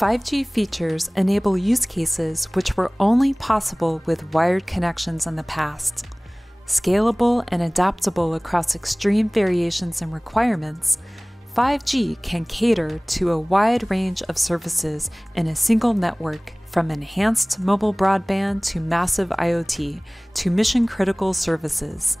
5G features enable use cases which were only possible with wired connections in the past. Scalable and adaptable across extreme variations and requirements, 5G can cater to a wide range of services in a single network from enhanced mobile broadband to massive IoT to mission critical services.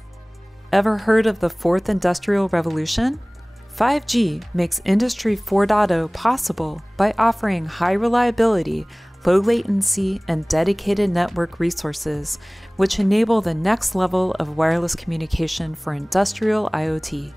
Ever heard of the fourth industrial revolution? 5G makes Industry 4.0 possible by offering high reliability, low latency, and dedicated network resources, which enable the next level of wireless communication for industrial IoT.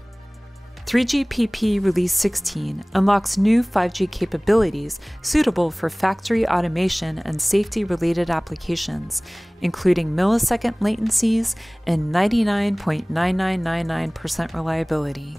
3GPP Release 16 unlocks new 5G capabilities suitable for factory automation and safety related applications, including millisecond latencies and 99.9999% reliability.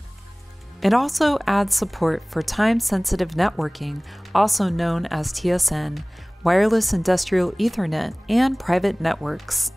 It also adds support for time sensitive networking, also known as TSN, wireless industrial Ethernet, and private networks.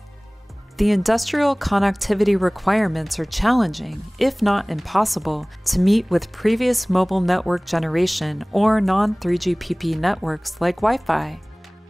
The industrial connectivity requirements are challenging, if not impossible, to meet with previous mobile network generation or non 3GPP networks like Wi Fi.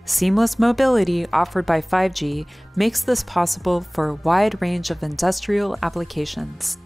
Seamless mobility offered by 5G makes this possible for a wide range of industrial applications.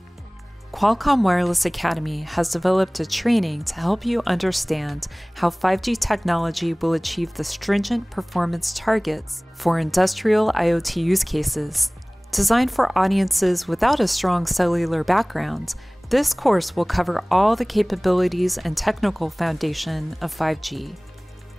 Qualcomm Wireless Academy has developed a training to help you understand how 5G technology will achieve the stringent performance targets for industrial IoT use cases. Designed for audiences without a strong cellular background, this course will cover all the capabilities and technical foundation of 5G.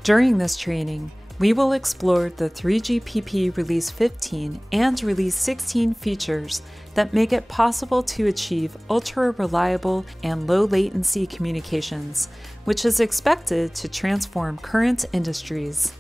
During this training, we will explore the 3GPP Release 15 and Release 16 features that make it possible to achieve ultra reliable and low latency communications, which is expected to transform current industries.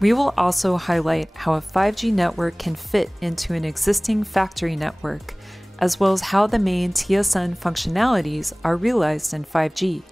We will also highlight how a 5G network can fit into an existing factory network, as well as how the main TSN functionalities are realized in 5G.